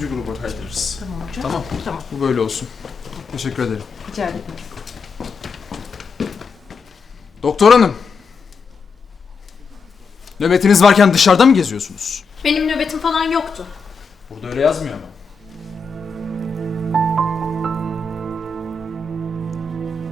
gruba kaydırırız. Tamam hocam. Tamam. Tamam. Bu böyle olsun. Teşekkür ederim. Rica ederim. Doktor hanım. Nöbetiniz varken dışarıda mı geziyorsunuz? Benim nöbetim falan yoktu. Burada öyle yazmıyor ama.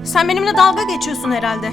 Sen benimle dalga geçiyorsun herhalde.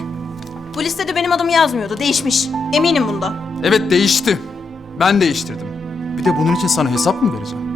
Bu listede benim adım yazmıyordu. Değişmiş. Eminim bundan. Evet değişti. Ben değiştirdim. Bir de bunun için sana hesap mı vereceğim?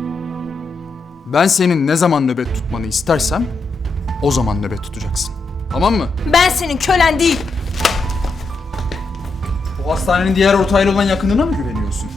Ben senin ne zaman nöbet tutmanı istersem o zaman nöbet tutacaksın. Tamam mı? Ben senin kölen değil. O hastanenin diğer ortağıyla olan yakınlığına mı güveniyorsun?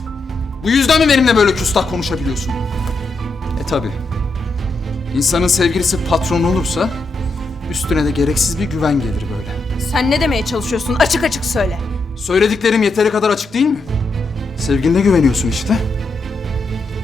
Bu yüzden mi benimle böyle küstah konuşabiliyorsun? E tabi. İnsanın sevgilisi patron olursa üstüne de gereksiz bir güven gelir böyle. Sen ne demeye çalışıyorsun? Açık açık söyle. Söylediklerim yeteri kadar açık değil mi? Sevgiline güveniyorsun işte.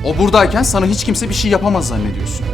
O buradayken sana hiç kimse bir şey yapamaz zannediyorsun.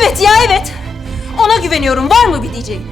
Evet ya evet. Ona güveniyorum. Var mı bir diyeceğin?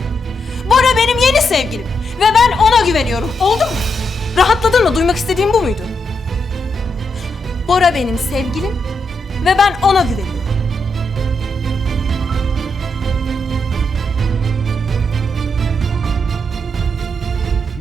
Bora benim yeni sevgilim. Ve ben ona güveniyorum. Oldu mu? Rahatladın mı? Duymak istediğim bu muydu? Bora benim sevgilim. Ve ben ona güveniyorum.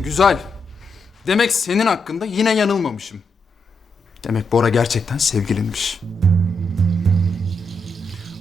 Güzel. Demek senin hakkında yine yanılmamışım. Demek Bora gerçekten sevgilinmiş.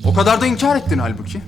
O kadar da inkar ettin halbuki.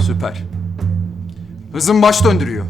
Süper. Hızın baş döndürüyor.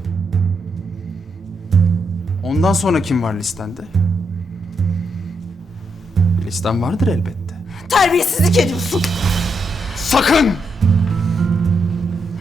Ondan sonra kim var listende? Bir listem vardır elbette. Terbiyesizlik ediyorsun. Sakın!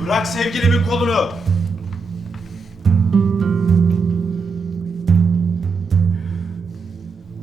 Bırak sevgilimin kolunu.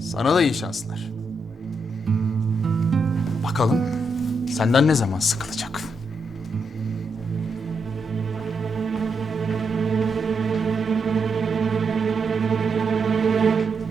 Sana da iyi şanslar. Bakalım senden ne zaman sıkılacak?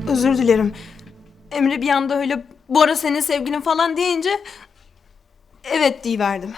Özür dilerim. Emre bir anda öyle Bora senin sevgilin falan deyince evet verdim.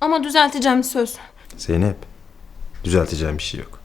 Ama düzelteceğim söz. Zeynep, düzelteceğim bir şey yok.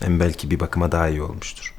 Hem belki bir bakıma daha iyi olmuştur.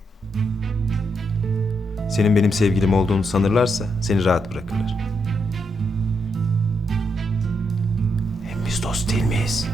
Senin benim sevgilim olduğunu sanırlarsa seni rahat bırakırlar. Hem biz dost değil miyiz?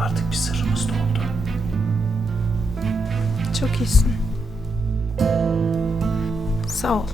Artık bir sırrımız da oldu. Çok iyisin. Sağ ol.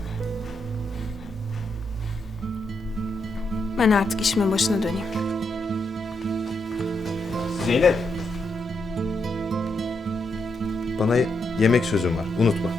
Ben artık işimin başına döneyim. Zeynep. Bana yemek sözüm var. Unutma.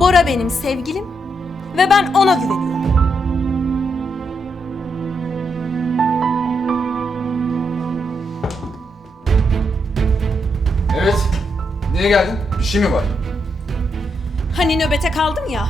Bora benim sevgilim ve ben ona güveniyorum. Niye geldin? Bir şey mi var? Hani nöbete kaldım ya.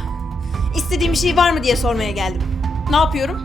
İstediğim bir şey var mı diye sormaya geldim. Ne yapıyorum?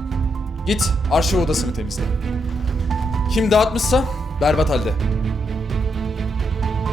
Git arşiv odasını temizle. Kim dağıtmışsa berbat halde.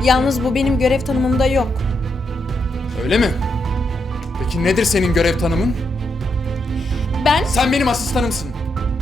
Yalnız bu benim görev tanımımda yok. Öyle mi? Peki nedir senin görev tanımın? Ben Sen benim asistanımsın.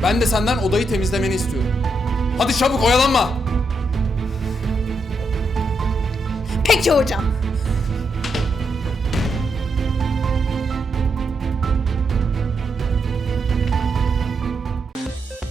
Ben de senden odayı temizlemeni istiyorum. Hadi çabuk oyalanma. Peki hocam.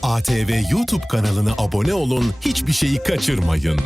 ATV YouTube kanalına abone olun, hiçbir şeyi kaçırmayın.